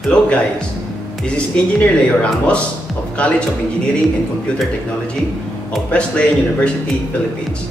Hello guys, this is Engineer Leo Ramos of College of Engineering and Computer Technology of Wesleyan University, Philippines.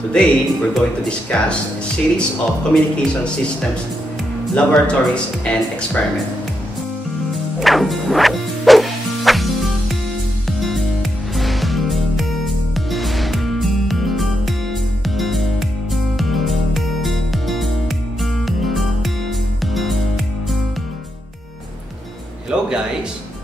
Today, we're going to discuss a series of communication systems, laboratories, and experiments.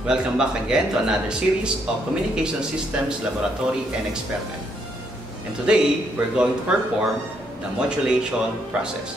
Welcome back again to another series of Communication Systems Laboratory and Experiment. And today, we're going to perform the modulation process.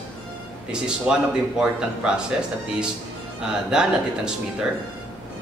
This is one of the important process that is uh, done at the transmitter.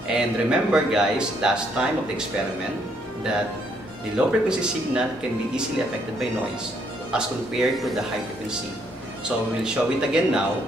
And remember guys, last time of the experiment, that the low frequency signal can be easily affected by noise as compared to the high frequency. So we will show it again now,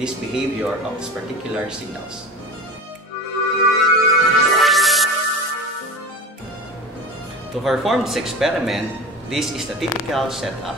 this behavior of these particular signals. To perform this experiment, this is the typical setup.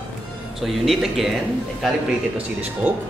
So you need again a calibrated oscilloscope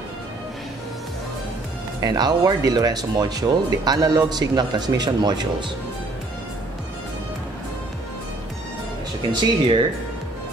and our De Lorenzo module, the analog signal transmission modules. As you can see here,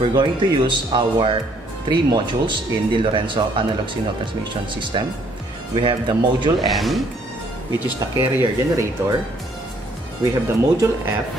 we're going to use our three modules in De Lorenzo analog signal transmission system. We have the module M, which is the carrier generator. We have the module F,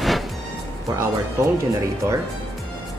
for our tone generator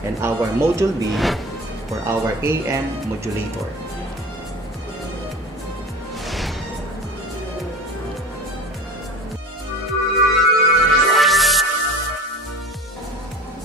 and our module B for our AM modulator.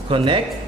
Connect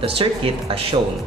the circuit as shown.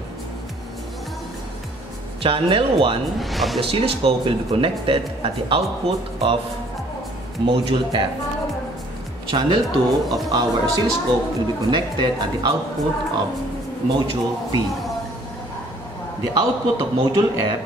Channel 1 of the oscilloscope will be connected at the output of module F. Channel 2 of our oscilloscope will be connected at the output of module B. The output of module F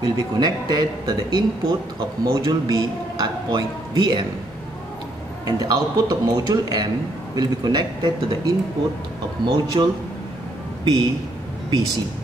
will be connected to the input of module B at point VM. And the output of module M will be connected to the input of module B PC.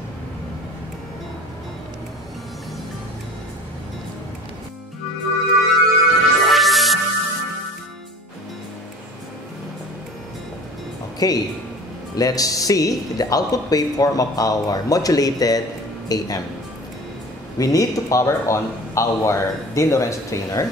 Okay, let's see the output waveform of our modulated AM. We need to power on our De Lorenzo trainer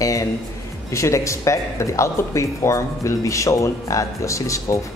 and you should expect that the output waveform will be shown at the oscilloscope.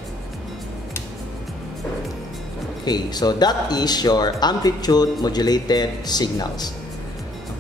Okay, so that is your amplitude modulated signals.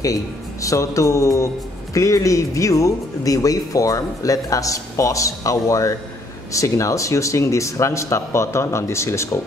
Okay, so to clearly view the waveform, let us pause our signals using this run stop button on the oscilloscope.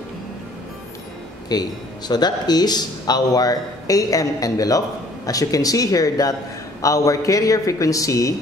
Okay, so that is our AM envelope. As you can see here that our carrier frequency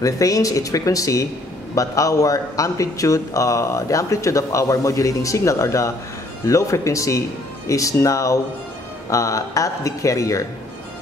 retains its frequency but our amplitude, uh, the amplitude of our modulating signal or the low frequency is now uh, at the carrier.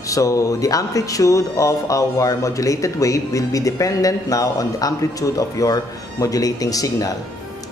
So the amplitude of our modulated wave will be dependent now on the amplitude of your modulating signal.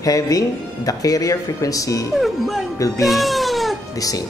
Having the carrier frequency oh will be God. the same.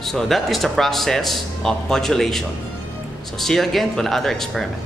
So that is the process of modulation. So see you again to another experiment.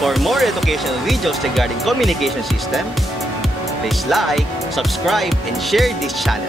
For more educational videos regarding communication system, please like, subscribe, and share this channel.